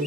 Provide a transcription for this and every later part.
สวัส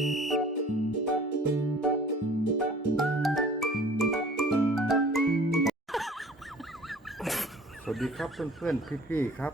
ดีครับเพื่อนๆพี่ๆครับ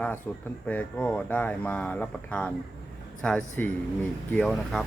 ล่าสุดท่านเปก็ได้มารับประทานชาสี่หมี่เกี๊ยวนะครับ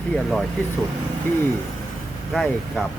ที่อร่อยที่สุดที่ใกล้กับ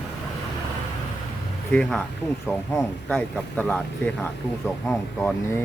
เคหะทุ่งสองห้อง ใกล้กับตลาดเคหะทุ่งสองห้องตอนนี้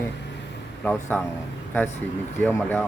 เราสั่งชาสี่หมี่เกี๊ยวมาแล้ว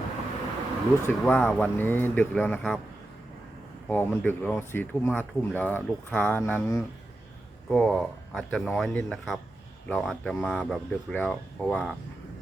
รู้สึกว่าวันนี้ดึกแล้วนะครับ พอมันดึกแล้วสี่ทุ่มห้าทุ่มแล้ว ลูกค้านั้นก็อาจจะน้อยนิดนะครับ เราอาจจะมาแบบดึกแล้ว เพราะว่า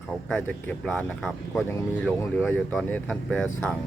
เขาใกล้จะเก็บร้านนะครับ ก็ยังมีหลงเหลืออยู่ตอนนี้ท่านแปรสั่ง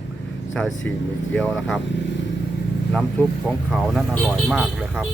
ชายสีมีเกี๊ยวนะครับ น้ำซุปของเขานั้นอร่อยมากเลยครับ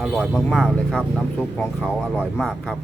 อร่อยมากๆเลยครับ น้ำซุปของเขาอร่อยมากครับ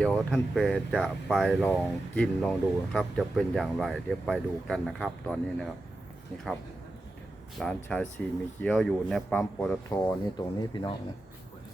เดี๋ยวท่านเปจะไปลองกินลองดูนะครับ จะเป็นอย่างไร เดี๋ยวไปดูกันนะครับ ตอนนี้นะครับนี่ครับร้านชายสีมีเกี๊ยวอยู่ในปั๊มปตทนี่ตรงนี้พี่น้องนะ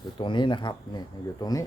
อยู่ตรงนี้นะครับนี่อยู่ตรงนี้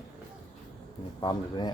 นี่ปั๊มอยู่ตรงนี้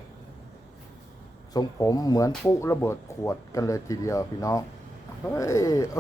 ทรงผมเหมือนปุ๊ระเบิดขวดกันเลยทีเดียวพี่น้องเฮ้ย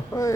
เฮ้ย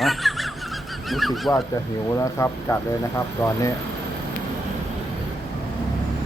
นะรู้สึกว่าจะหิวแล้วครับจัดเลยนะครับ ตอนนี้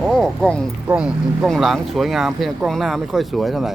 โอ้กล้องกล้องกล้องหลังสวยงามพี่น้องกล้องหน้าไม่ค่อยสวยเท่าไหร่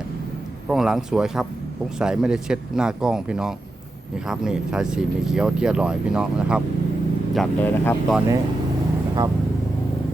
กล้องหลังสวยครับสงสัยไม่ได้เช็ดหน้ากล้องพี่น้องนี่ครับนี่ชายสีมีเขียวที่อร่อยพี่น้องนะครับ จัดเลยนะครับ ตอนนี้นะครับ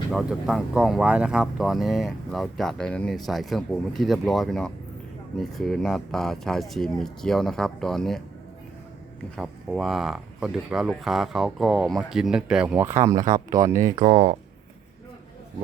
เราจะตั้งกล้องไว้นะครับ ตอนนี้เราจัดเลยนะนี่ใส่เครื่องปรุงเป็นที่เรียบร้อยพี่น้องนี่คือหน้าตาชายสีมีเกี๊ยวนะครับ ตอนนี้นะครับ เพราะว่าก็ดึกแล้วลูกค้าเขาก็มากินตั้งแต่หัวค่ำแล้วครับ ตอนนี้ก็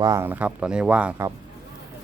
ว่างนะครับ ตอนนี้ว่างครับ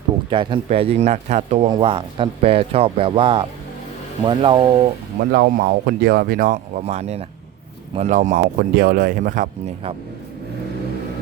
ถูกใจท่านแปรยิ่งนักชาติตัวว่างๆท่านแปรชอบแบบว่า เหมือนเราเหมือนเราเหมาคนเดียวพี่น้องประมาณนี้นะเหมือนเราเหมาคนเดียวเลยใช่ไหมครับนี่ครับ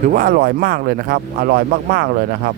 ถือว่าอร่อยมากเลยนะครับ อร่อยมากๆเลยนะครับ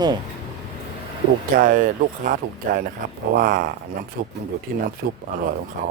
นี่ถูกใจลูกค้าถูกใจนะครับ เพราะว่าน้ำซุปมันอยู่ที่น้ำซุปอร่อยของเขา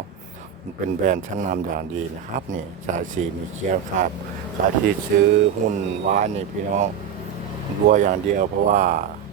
เป็นแบรนด์ชั้นนำอย่างดีนะครับนี่ชายสีมีเกี๊ยวครับใครที่ซื้อหุ้นว้นี่พี่น้องรัวอย่างเดียว เพราะว่า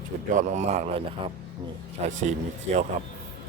สุดยอดมากๆเลยนะครับนี่ชายสีมีเกี๊ยวครับ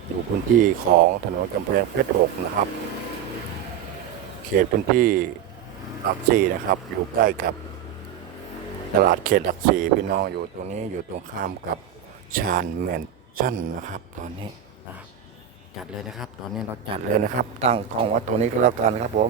อยู่พื้นที่ของถนนกำแพงเพชรหกนะครับ เขตพื้นที่หลักสี่นะครับ อยู่ใกล้กับตลาดเขตหลักสี่พี่น้องอยู่ตรงนี้อยู่ตรงข้ามกับชานแมนชั่นนะครับ ตอนนี้ จัดเลยนะครับ ตอนนี้เราจัดเลยนะครับ ตั้งกล้องไว้ตรงนี้ก็แล้วกันครับผม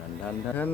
ดันดันดัน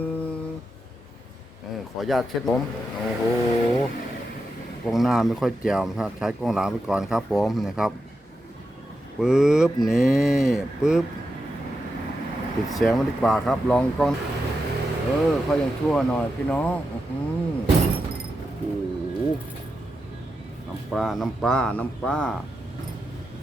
เออขออนุญาตเช็ดผมโอ้โหกล้องหน้าไม่ค่อยแจ่มครับ ใช้กล้องหลังไปก่อนครับ ผมนี่ครับปึ๊บนี่ปึ๊บปิดเสียงมาดีกว่าครับ ลองกล้องเออเขายังชั่วหน่อยพี่น้องอื้อหือโอ้โหน้ำปลาน้ำปลาน้ำปลา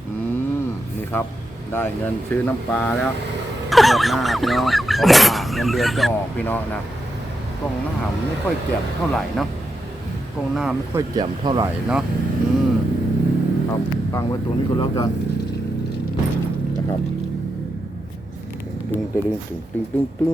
อืมนี่ครับ ได้เงินซื้อน้ำปลาแล้วงวดหน้าพี่น้องเพราะว่าเงินเดือนจะออกพี่น้องนะกล้องหน้าไม่ค่อยแจ่มเท่าไหร่เนาะกล้องหน้าไม่ค่อยแจ่มเท่าไหร่เนาะอืมครับตั้งไว้ตรงนี้ก็แล้วกันนะครับตึงตึงตึงตึงตึงตึ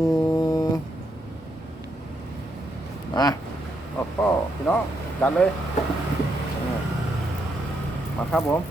งมาโอ้โหพี่น้องจัดเลยมาครับผม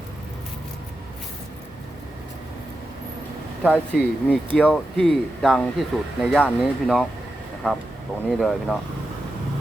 ชายฉี่มีเกี๊ยวที่ดังที่สุดในย่านนี้พี่น้องนะครับ ตรงนี้เลยพี่น้อง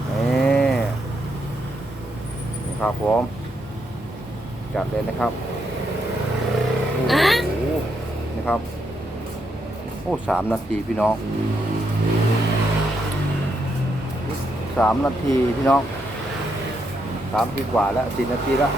นี่ครับผมจัดเลยนะครับโอ้โหนี่ครับ โอ้สามนาทีพี่น้องสามนาทีพี่น้องสามนาทีกว่าแล้วสี่นาทีแล้ว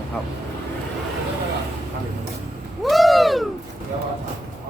นะครับ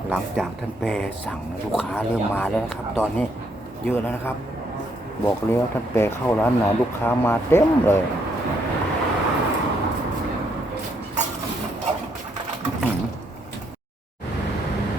หลังจากท่านแปรสั่งลูกค้าเริ่มมาแล้วนะครับ ตอนนี้เยอะแล้วนะครับ บอกแล้วท่านแปรเข้าร้านไหนลูกค้ามาเต็มเลย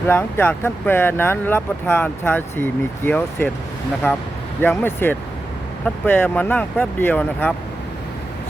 หลังจากท่านแปรนั้นรับประทานชาฉีมีเกี๊ยวเสร็จนะครับ ยังไม่เสร็จท่านแปรมานั่งแป๊บเดียวนะครับ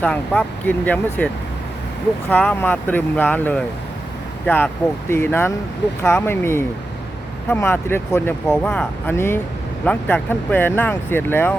สั่งปั๊บกินยังไม่เสร็จ ลูกค้ามาตรึมร้านเลย จากปกตินั้นลูกค้าไม่มี ถ้ามาทีละคนยังพอว่า อันนี้หลังจากท่านแปรนั่งเสร็จแล้ว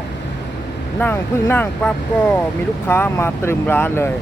นั่งเพิ่งนั่งปั๊บก็มีลูกค้ามาตรึมร้านเลย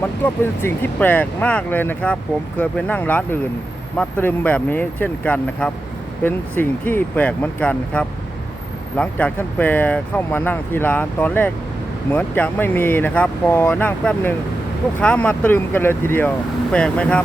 มันก็เป็นสิ่งที่แปลกมากเลยนะครับ ผมเคยไปนั่งร้านอื่น มาตรึมแบบนี้เช่นกันนะครับ เป็นสิ่งที่แปลกเหมือนกันครับ หลังจากท่านแปรเข้ามานั่งที่ร้านตอนแรกเหมือนจะไม่มีนะครับ พอนั่งแป๊บหนึ่งลูกค้ามาตรึมกันเลยทีเดียว แปลกไหมครับ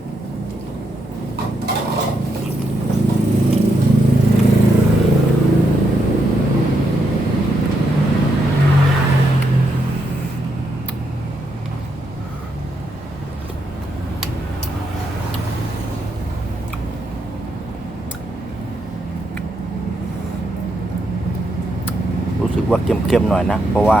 ว่าเค็มๆหน่อยนะ เพราะว่า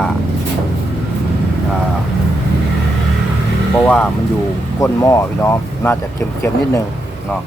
เพราะว่ามันอยู่ก้นหม้อพี่น้องน่าจะเค็มๆนิดนึงเนาะ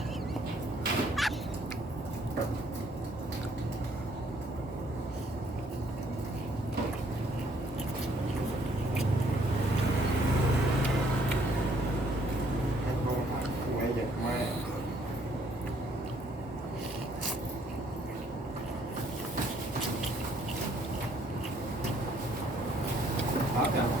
好，两。